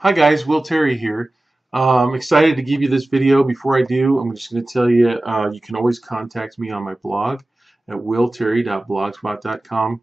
Hi guys, Will Terry here. I'm excited to give you this video. Before I do, I'm just going to tell you uh, you can always contact me on my blog at willterry.blogspot.com.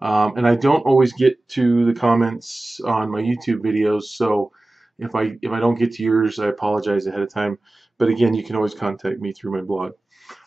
Um, and I don't always get to the comments on my YouTube videos, so if I if I don't get to yours, I apologize ahead of time. But again, you can always contact me through my blog.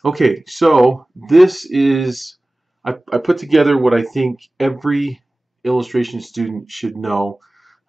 Okay, so this is I, I put together what I think every illustration student should know.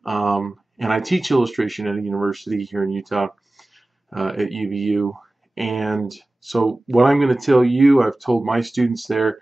Um, and I teach illustration at a university here in Utah uh, at UVU. And so what I'm going to tell you, I've told my students there,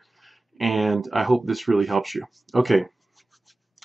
and I hope this really helps you. Okay,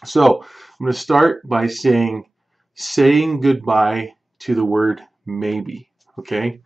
so I'm going to start by saying saying goodbye to the word maybe. Okay,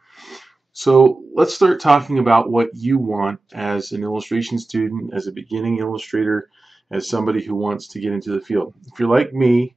so let's start talking about what you want as an illustration student, as a beginning illustrator, as somebody who wants to get into the field. If you're like me,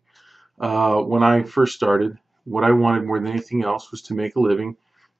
uh, when I first started, what I wanted more than anything else was to make a living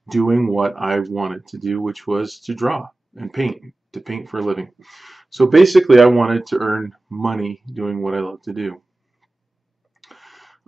doing what I wanted to do, which was to draw and paint, to paint for a living. So basically, I wanted to earn money doing what I love to do.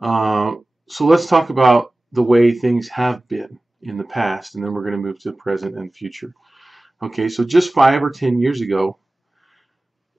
Uh, so let's talk about the way things have been in the past, and then we're going to move to the present and future. Okay, so just five or ten years ago,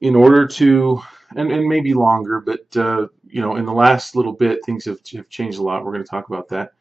in order to, and, and maybe longer, but uh, you know, in the last little bit, things have, have changed a lot. We're going to talk about that.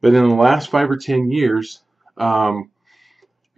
But in the last five or ten years, um,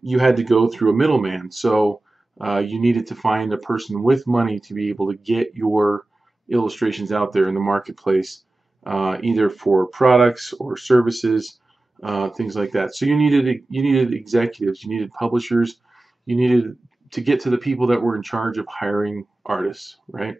you had to go through a middleman. So uh, you needed to find a person with money to be able to get your illustrations out there in the marketplace, uh, either for products or services, uh, things like that. So you needed you needed executives, you needed publishers, you needed to get to the people that were in charge of hiring artists, right?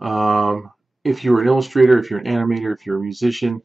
Um, if you're an illustrator, if you're an animator, if you're a musician,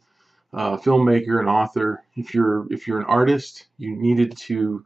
uh, filmmaker, an author, if you're if you're an artist, you needed to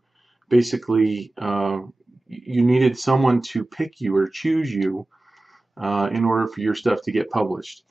basically uh, you needed someone to pick you or choose you uh, in order for your stuff to get published.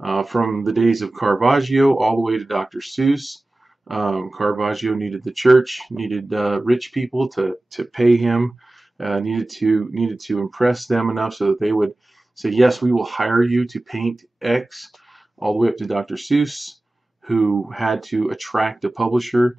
Uh, from the days of Caravaggio all the way to Dr. Seuss, um, Caravaggio needed the church, needed uh, rich people to to pay him, uh, needed to needed to impress them enough so that they would say yes, we will hire you to paint X, all the way up to Dr. Seuss, who had to attract a publisher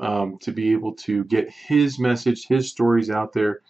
um, to be able to get his message, his stories out there.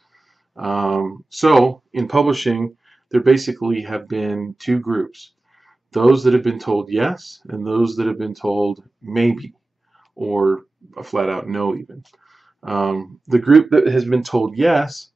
Um, so in publishing, there basically have been two groups those that have been told yes and those that have been told maybe or a flat out no even. Um, the group that has been told yes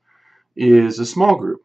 is a small group.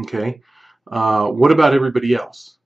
Okay, uh, what about everybody else?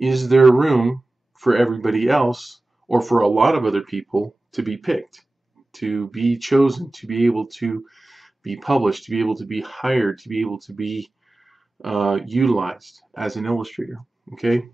Is there room for everybody else or for a lot of other people to be picked, to be chosen, to be able to be published, to be able to be hired, to be able to be uh, utilized as an illustrator? Okay,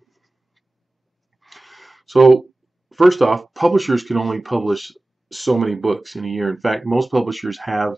so first off, publishers can only publish so many books in a year. In fact, most publishers have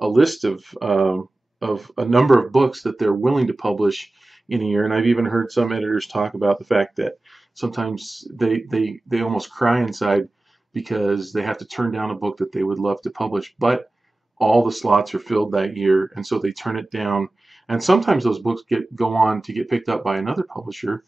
a list of uh, of a number of books that they're willing to publish in a year. And I've even heard some editors talk about the fact that sometimes they they they almost cry inside because they have to turn down a book that they would love to publish, but all the slots are filled that year, and so they turn it down. And sometimes those books get go on to get picked up by another publisher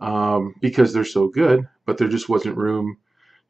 um, because they're so good, but there just wasn't room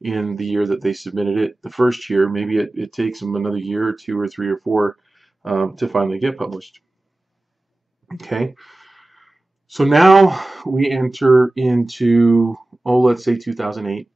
in the year that they submitted it the first year. Maybe it, it takes them another year or two or three or four um, to finally get published. Okay, so now we enter into, oh, let's say 2008,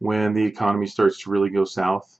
when the economy starts to really go south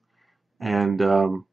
and um,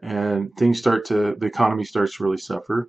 and things start to, the economy starts to really suffer.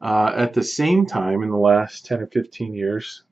Uh, at the same time, in the last 10 or 15 years,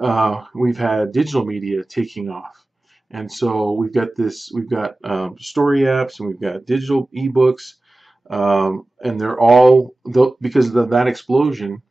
uh, we've had digital media taking off. And so we've got this, we've got um, story apps and we've got digital ebooks, um, and they're all, because of that explosion,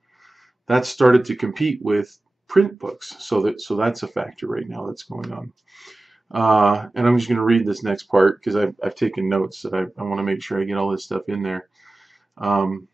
that started to compete with print books. So that so that's a factor right now that's going on. Uh, and I'm just going to read this next part because I've, I've taken notes that I, I want to make sure I get all this stuff in there. Um,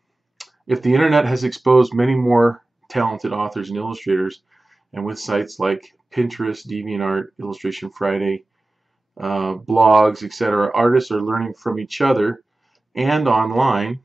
if the internet has exposed many more talented authors and illustrators, and with sites like Pinterest, DeviantArt, Illustration Friday, uh, blogs, etc., artists are learning from each other and online.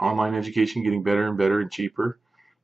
Online education getting better and better and cheaper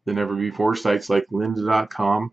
than ever before. Sites like lynda.com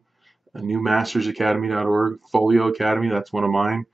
newmastersacademy.org, Folio Academy, that's one of mine.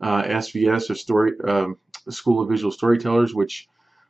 Uh, SVS, a story, um, School of Visual Storytellers, which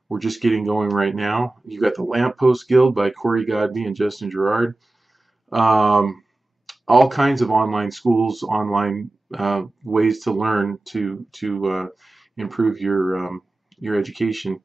we're just getting going right now. You got the Lamppost Guild by Corey Godbey and Justin Gerard. Um, all kinds of online schools, online uh, ways to learn to to uh, improve your um, your education.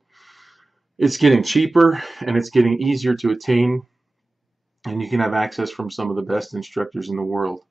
It's getting cheaper and it's getting easier to attain, and you can have access from some of the best instructors in the world.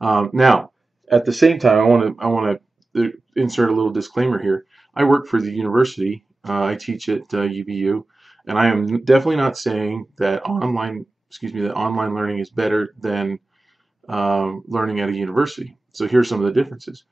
Um, now, at the same time, I want to I want to uh, insert a little disclaimer here. I work for the university. Uh, I teach at uh, UVU, and I am definitely not saying that online excuse me that online learning is better than um, learning at a university. So here's some of the differences.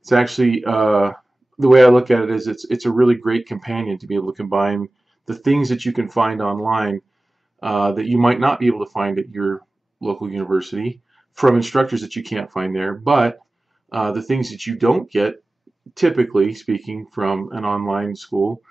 It's actually uh, the way I look at it is it's it's a really great companion to be able to combine the things that you can find online uh, that you might not be able to find at your local university from instructors that you can't find there, but uh, the things that you don't get, typically speaking, from an online school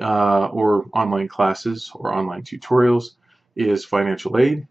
uh, or online classes or online tutorials is financial aid.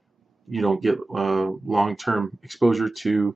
You don't get uh, long-term exposure to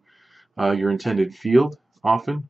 uh, your intended field often.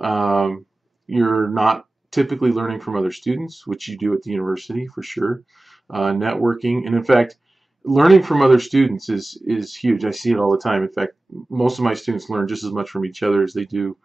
Um, you're not typically learning from other students, which you do at the university for sure. Uh, networking, and in fact, learning from other students is is huge. I see it all the time. In fact, most of my students learn just as much from each other as they do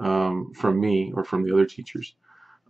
um, from me or from the other teachers.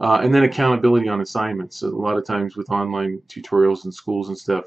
Uh, and then accountability on assignments. So a lot of times with online tutorials and schools and stuff,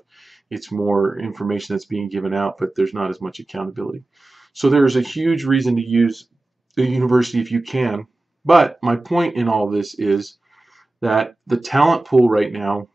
it's more information that's being given out, but there's not as much accountability. So there's a huge reason to use the university if you can. But my point in all this is that the talent pool right now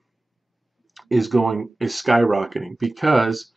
is going is skyrocketing because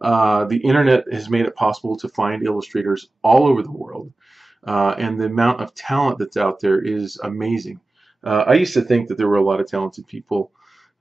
uh, the internet has made it possible to find illustrators all over the world, uh, and the amount of talent that's out there is amazing. Uh, I used to think that there were a lot of talented people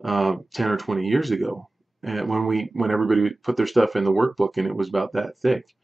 uh, 10 or 20 years ago, and when we when everybody put their stuff in the workbook and it was about that thick.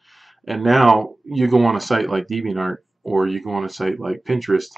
And now you go on a site like DeviantArt or you go on a site like Pinterest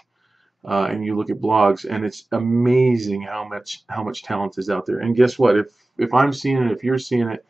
uh, and you look at blogs and it's amazing how much how much talent is out there. And guess what? If if I'm seeing it, if you're seeing it,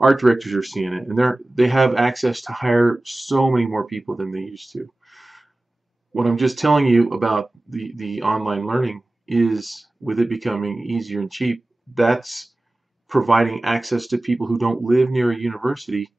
art directors are seeing it, and they're they have access to hire so many more people than they used to. What I'm just telling you about the the online learning is with it becoming easier and cheap. That's providing access to people who don't live near a university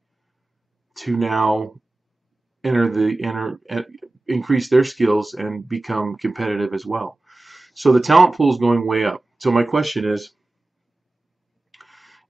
to now enter the enter increase their skills and become competitive as well. So the talent pool is going way up. So my question is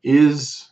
is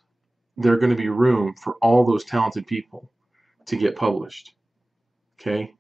there going to be room for all those talented people to get published? Okay?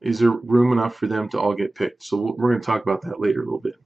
Is there room enough for them to all get picked? So we're going to talk about that later a little bit.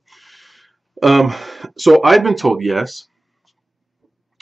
Um, so I've been told yes,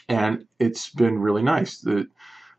and it's been really nice. The,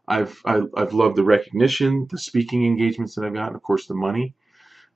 I've I, have i have loved the recognition, the speaking engagements that I've gotten, of course, the money,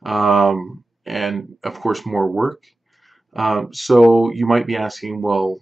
um, and of course more work. Um, so you might be asking, well,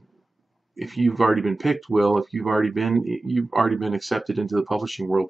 if you've already been picked, Will, if you've already been you've already been accepted into the publishing world,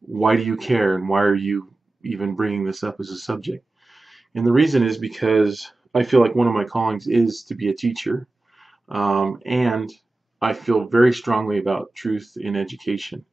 why do you care, and why are you even bringing this up as a subject? And the reason is because I feel like one of my callings is to be a teacher, um, and I feel very strongly about truth in education.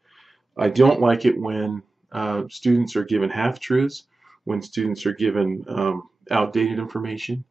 I don't like it when uh, students are given half truths, when students are given um, outdated information,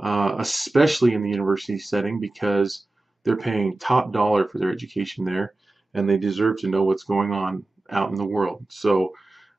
uh, especially in the university setting because they're paying top dollar for their education there and they deserve to know what's going on out in the world. So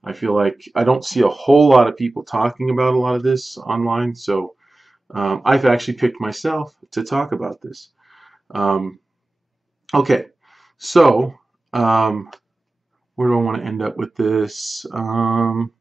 I feel like I don't see a whole lot of people talking about a lot of this online. So um, I've actually picked myself to talk about this. Um, Okay, so um, where do I want to end up with this? Um,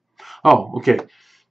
oh, okay.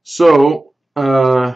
So, uh,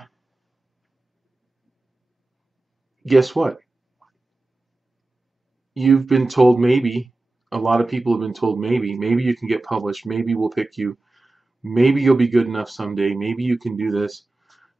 guess what? You've been told maybe, a lot of people have been told maybe, maybe you can get published, maybe we'll pick you, maybe you'll be good enough someday, maybe you can do this.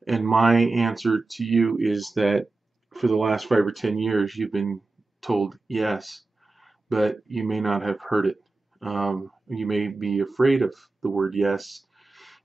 And my answer to you is that for the last five or ten years, you've been told yes, but you may not have heard it. Um, you may be afraid of the word yes.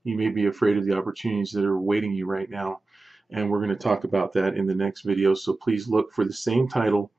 You may be afraid of the opportunities that are awaiting you right now. And we're going to talk about that in the next video. So please look for the same title,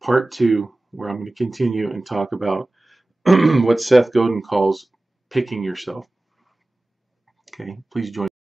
part two, where I'm going to continue and talk about what Seth Godin calls picking yourself. Okay, please join.